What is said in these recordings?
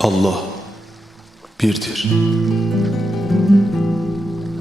Allah birdir.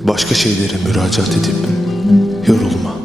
Başka şeylere müracaat edip yorulma.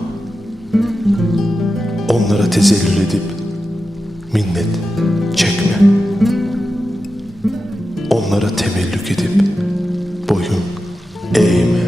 Onlara tezellül edip minnet çekme. Onlara temellük edip boyun eğme.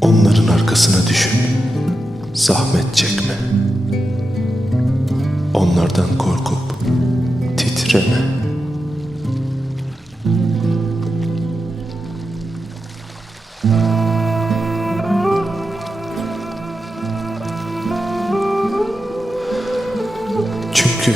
Onların arkasına düşüp zahmet çekme. Onlardan korkup titreme. Çünkü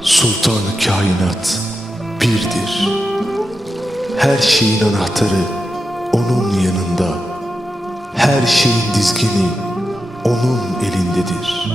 sultanı kainat birdir. Her şeyin anahtarı onun yanında. Her şeyin dizgini onun elindedir.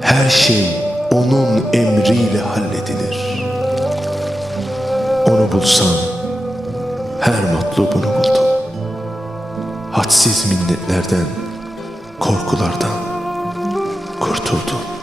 Her şey onun emriyle halledilir. Onu bulsan her matlubunu buldun. Hadsiz minnetlerden, korkulardan kurtuldun.